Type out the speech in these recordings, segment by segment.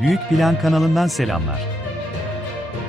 Büyük Plan kanalından selamlar.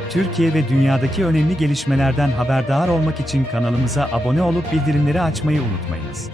Türkiye ve dünyadaki önemli gelişmelerden haberdar olmak için kanalımıza abone olup bildirimleri açmayı unutmayınız.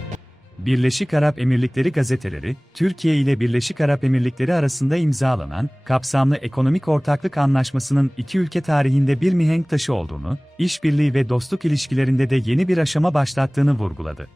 Birleşik Arap Emirlikleri gazeteleri, Türkiye ile Birleşik Arap Emirlikleri arasında imzalanan kapsamlı ekonomik ortaklık anlaşmasının iki ülke tarihinde bir mihenk taşı olduğunu, işbirliği ve dostluk ilişkilerinde de yeni bir aşama başlattığını vurguladı.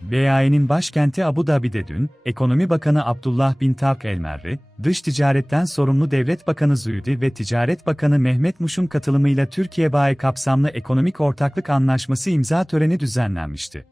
BAE'nin başkenti Abu Dhabi'de dün, Ekonomi Bakanı Abdullah bin Tavk Elmerri, Dış Ticaretten sorumlu Devlet Bakanı Züydi ve Ticaret Bakanı Mehmet Muş'un katılımıyla Türkiye-BAE kapsamlı ekonomik ortaklık anlaşması imza töreni düzenlenmişti.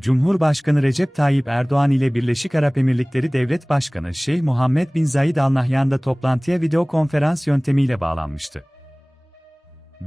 Cumhurbaşkanı Recep Tayyip Erdoğan ile Birleşik Arap Emirlikleri Devlet Başkanı Şeyh Muhammed bin Zayed Al Nahyan da toplantıya video konferans yöntemiyle bağlanmıştı.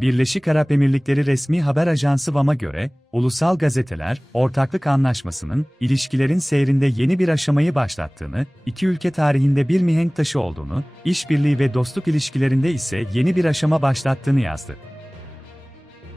Birleşik Arap Emirlikleri resmi haber ajansı VAM'a göre, ulusal gazeteler, ortaklık anlaşmasının, ilişkilerin seyrinde yeni bir aşamayı başlattığını, iki ülke tarihinde bir mihenk taşı olduğunu, işbirliği ve dostluk ilişkilerinde ise yeni bir aşama başlattığını yazdı.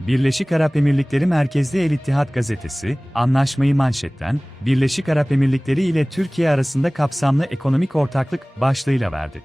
Birleşik Arap Emirlikleri merkezli El İttihat gazetesi, anlaşmayı manşetten, Birleşik Arap Emirlikleri ile Türkiye arasında kapsamlı ekonomik ortaklık başlığıyla verdi.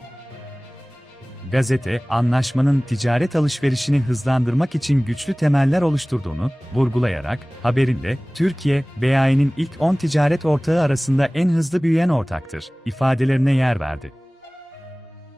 Gazete, anlaşmanın ticaret alışverişini hızlandırmak için güçlü temeller oluşturduğunu vurgulayarak, haberinde, Türkiye, BAE'nin ilk 10 ticaret ortağı arasında en hızlı büyüyen ortaktır, ifadelerine yer verdi.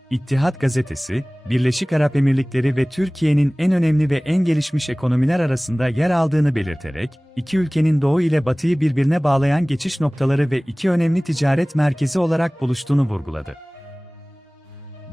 İttihat gazetesi, Birleşik Arap Emirlikleri ve Türkiye'nin en önemli ve en gelişmiş ekonomiler arasında yer aldığını belirterek, iki ülkenin doğu ile batıyı birbirine bağlayan geçiş noktaları ve iki önemli ticaret merkezi olarak buluştuğunu vurguladı.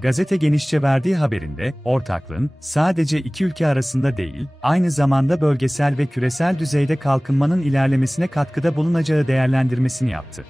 Gazete genişçe verdiği haberinde, ortaklığın sadece iki ülke arasında değil, aynı zamanda bölgesel ve küresel düzeyde kalkınmanın ilerlemesine katkıda bulunacağı değerlendirmesini yaptı.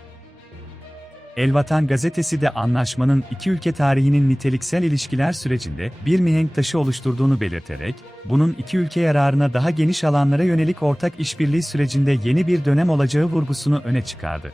Elvatan gazetesi de anlaşmanın iki ülke tarihinin niteliksel ilişkiler sürecinde bir mihenk taşı oluşturduğunu belirterek, bunun iki ülke yararına daha geniş alanlara yönelik ortak işbirliği sürecinde yeni bir dönem olacağı vurgusunu öne çıkardı.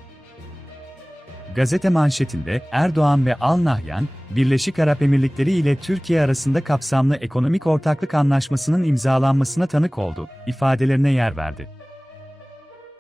Gazete manşetinde Erdoğan ve Al Nahyan, Birleşik Arap Emirlikleri ile Türkiye arasında kapsamlı ekonomik ortaklık anlaşmasının imzalanmasına tanık oldu, ifadelerine yer verdi.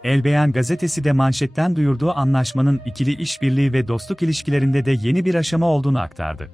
Elbeyan gazetesi de manşetten duyurduğu anlaşmanın ikili işbirliği ve dostluk ilişkilerinde de yeni bir aşama olduğunu aktardı.